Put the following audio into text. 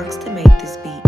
works to make this beat.